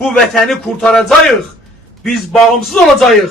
Bu vətəni kurtaracağıq. Biz bağımsız olacağıq.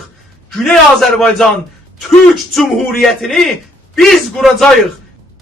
Güney Azərbaycan Türk Cumhuriyetini biz kuracağıq.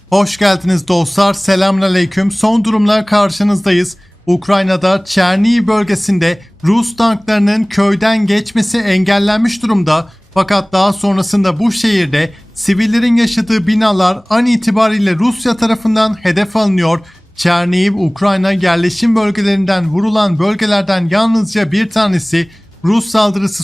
Hoş geldiniz dostlar. Selamünaleyküm. Son durumlar karşınızdayız. Ukrayna'da Çernihiv bölgesinde Rus tanklarının köyden geçmesi engellenmiş durumda. Fakat daha sonrasında bu şehirde sivillerin yaşadığı binalar an itibariyle Rusya tarafından hedef alınıyor. Çernihiv, Ukrayna yerleşim bölgelerinden vurulan bölgelerden yalnızca bir tanesi Rus saldırısı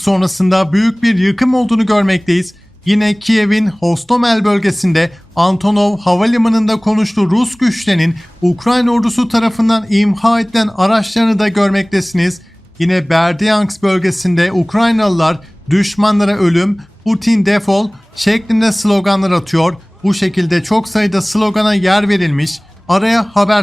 sonrasında büyük bir yıkım olduğunu görmekteyiz. Yine Kiev'in Hostomel bölgesinde Antonov Havalimanı'nda konuştuğu Rus güçlerinin Ukrayna ordusu tarafından imha edilen araçlarını da görmektesiniz. Yine Berdyansk bölgesinde Ukraynalılar düşmanlara ölüm, Putin defol şeklinde sloganlar atıyor. Bu şekilde çok sayıda slogana yer verilmiş. Araya haber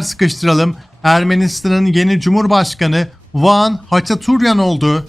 sıkıştıralım. Ermenistan'ın yeni Cumhurbaşkanı Van Haçaturyan oldu.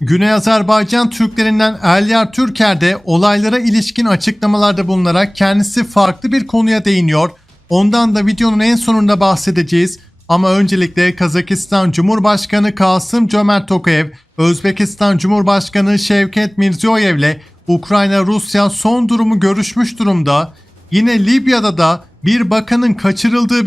Güney Azerbaycan Türklerinden Elyar Türker de olaylara ilişkin açıklamalarda bulunarak kendisi farklı bir konuya değiniyor. Ondan da videonun en sonunda bahsedeceğiz. Ama öncelikle Kazakistan Cumhurbaşkanı Kasım Cömert Tokayev, Özbekistan Cumhurbaşkanı Şevket Mirziyoyev ile Ukrayna-Rusya son durumu görüşmüş durumda. Yine Libya'da da bir bakanın kaçırıldığı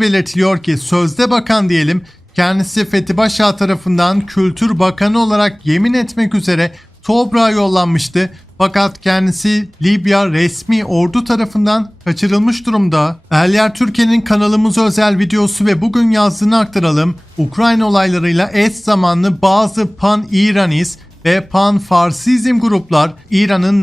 belirtiliyor ki sözde bakan diyelim kendisi Fethi Başağı tarafından Kültür Bakanı olarak yemin etmek üzere Tobruk'a yollanmıştı. Fakat kendisi Libya resmi ordu tarafından kaçırılmış durumda. Elyar Türkiye'nin kanalımıza özel videosu ve bugün yazdığını aktaralım. Ukrayna olaylarıyla eş zamanlı bazı pan-İranist ve pan-Farsizm gruplar İran'ın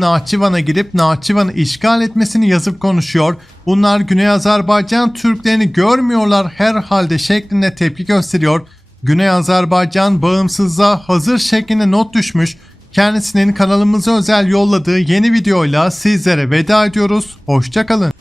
Nahçıvan'a girip Nahçıvan'ı işgal etmesini yazıp konuşuyor. Bunlar Güney Azerbaycan Türklerini görmüyorlar herhalde şeklinde tepki gösteriyor. Güney Azerbaycan bağımsızlığa hazır şeklinde not düşmüş. Kendisinin kanalımıza özel yolladığı yeni videoyla sizlere veda ediyoruz. Hoşçakalın.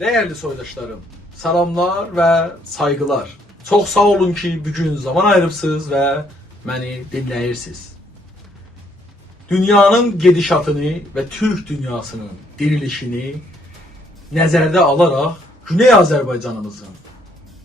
Değerli soydaşlarım, salamlar ve saygılar. Çok sağ olun ki bugün zaman ayırıpsınız ve beni dinleyirsiniz. Dünyanın gedişatını ve Türk dünyasının dirilişini nəzərdə alaraq Güney Azərbaycanımızın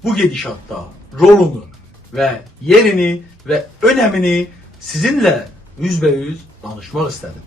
bu gedişatda rolunu və yerini və önəmini sizinlə yüzbəyüz danışmaq istədim.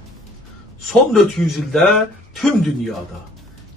Son 400 ildə tüm dünyada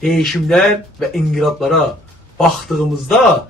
değişimlər və inqilablara baxdığımızda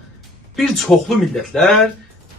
bir çoxlu millətlər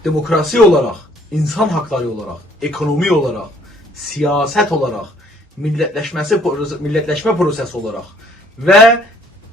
demokrasi olaraq, insan hakları olaraq, ekonomi olaraq, siyasət olaraq, millətləşməsi millətləşmə prosesi olaraq və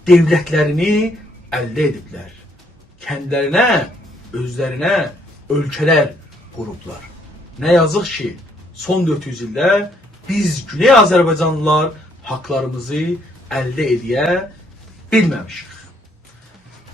devlətlərini əldə ediblər. Kəndlərinə, özlərinə ölkələr qurublar. Nə yazıq ki, son 400 ildə biz Güney Azərbaycanlılar haqlarımızı əldə edə bilməmişik.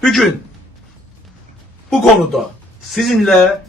Bugün bu konuda sizinle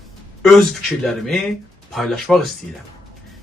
öz fikirlərimi paylaşmaq istəyirəm.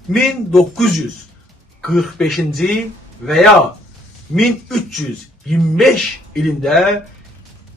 1945-ci və ya 1325 ilində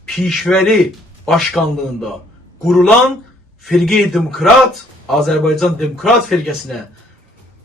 Pişvəli başkanlığında kurulan Firqe Demokrat Azərbaycan Demokrat Firqəsinə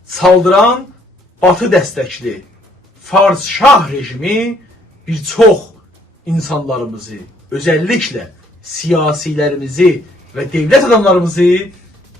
saldıran Batı dəstəkli Fars Şah rejimi bir çox insanlarımızı, özellikle siyasilerimizi ve devlet adamlarımızı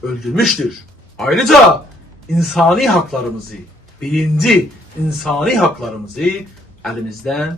öldürmüştür. Ayrıca insani haklarımızı, birinci insani haklarımızı elimizden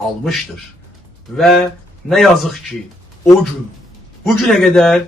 almıştır. Ve ne yazık ki o gün, bugüne kadar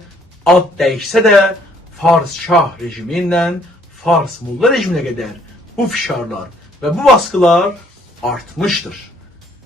ad değişse de Fars Şah rejiminden Fars Molla rejimine kadar bu fişarlar ve bu baskılar artmıştır.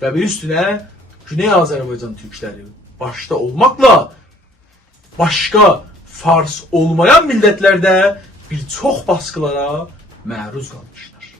Ve bir üstüne Güney Azerbaycan Türkleri başta olmakla başka Fars olmayan milletlerde bir çok baskılara maruz kalmışlar.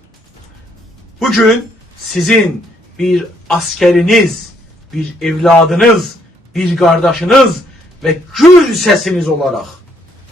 Bugün sizin bir askeriniz, bir evladınız, bir kardeşiniz ve gül sesiniz olarak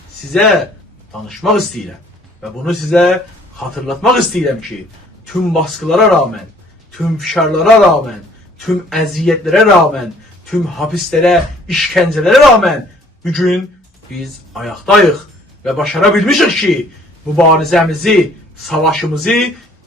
size danışmak istəyirəm ve bunu size hatırlatmak istəyirəm ki, tüm baskılara rağmen, tüm fişarlara rağmen, tüm əziyyətlere rağmen, tüm hapislere, işkəncelərə rağmen bugün biz ayaqdayıq və başara bilmişik ki, mübarizəmizi, savaşımızı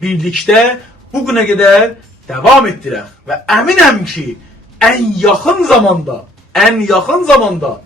birlikdə bugünə qədər devam etdirək və əminəm ki, ən yaxın zamanda, ən yaxın zamanda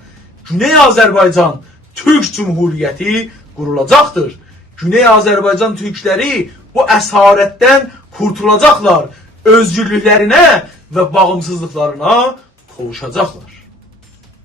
Güney Azərbaycan Türk Cumhuriyeti kurulacaqdır. Güney Azərbaycan türkləri bu əsarətdən kurtulacaqlar. Özgürlüklərinə və bağımsızlıqlarına kavuşacaqlar.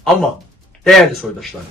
Ama değerli soydaşlarım,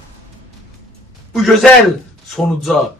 bu güzel sonuca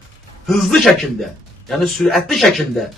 hızlı şekilde, yani süratli şekilde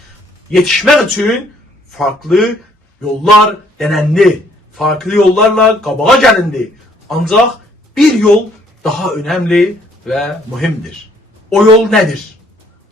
yetişmek için farklı yollar denendi. Farklı yollarla qabağa gelindi. Ancak bir yol daha önemli ve mühimdir. O yol nedir?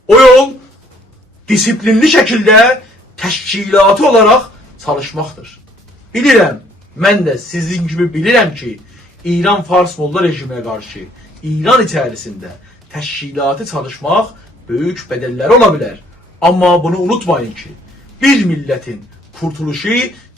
O yol disiplinli şekilde təşkilatı olarak çalışmaktır. Bilirəm, mən də sizin kimi bilirəm ki, İran Fars Molla rejiminə qarşı İran içərisində təşkilatı çalışmaq böyük bədəlləri ola bilər. Amma bunu unutmayın ki, bir millətin kurtuluşu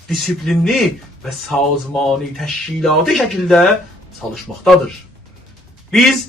disiplinli və sazmani təşkilatı şəkildə çalışmaqdadır. Biz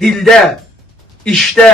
dildə, işdə,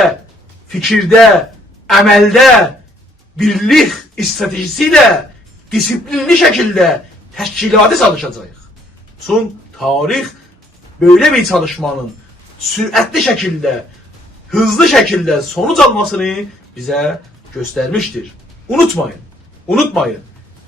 fikirdə, əməldə birlik stratejisi ilə disiplinli şəkildə təşkilatı çalışacağıq. Çün tarix böyle bir çalışmanın süratli şekilde, hızlı şekilde sonuç almasını bize göstermiştir. Unutmayın, unutmayın.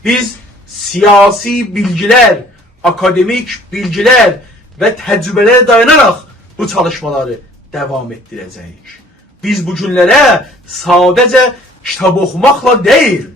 Biz siyasi bilgiler, akademik bilgiler ve tecrübelere dayanarak bu çalışmaları devam ettireceğiz. Biz bu günlere sadece kitap okumakla değil,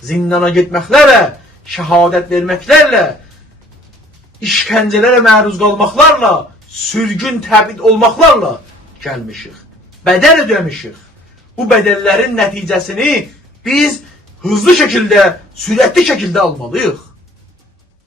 zindana gitmeklerle, şehadet vermeklerle, işkəncelərə məruz qalmaqlarla, sürgün təbid olmaqlarla gəlmişik. Bədəl ödəmişik. Bu bədəllərin nəticəsini biz hızlı şəkildə, sürətli şəkildə almalıyıq.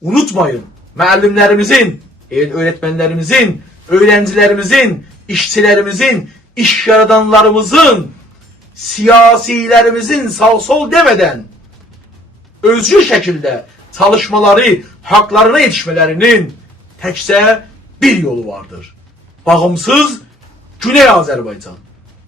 Unutmayın, müəllimlərimizin, el öğretmenlərimizin, öğrencilərimizin, işçilərimizin, iş yaradanlarımızın, siyasilərimizin sağ sol demeden özgür şekilde çalışmaları, haklarına yetişmelerinin tekse bir yolu vardır. Bağımsız Güney Azerbaycan.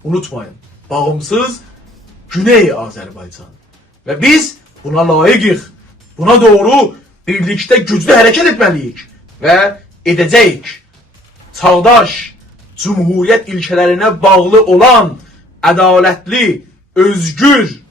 Unutmayın. Bağımsız Güney Azerbaycan. Ve biz buna layıkız. Buna doğru birlikte güçlü hareket etmeliyiz. Ve edeceğiz. Çağdaş, Cumhuriyet ilkelerine bağlı olan adaletli, özgür,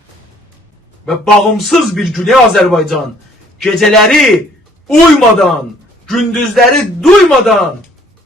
ve bağımsız bir Güney Azerbaycan geceleri uymadan, gündüzleri duymadan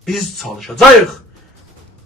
biz çalışacağız.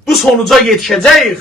Bu sonuca yetişeceğiz.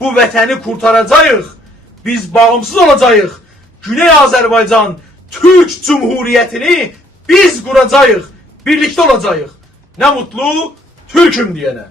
Bu vətəni kurtaracağız. Biz bağımsız olacağız. Güney Azerbaycan Türk Cumhuriyetini biz kuracağız. Birlikte olacağız. Ne mutlu Türk'üm diyene.